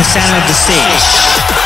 the center of the stage.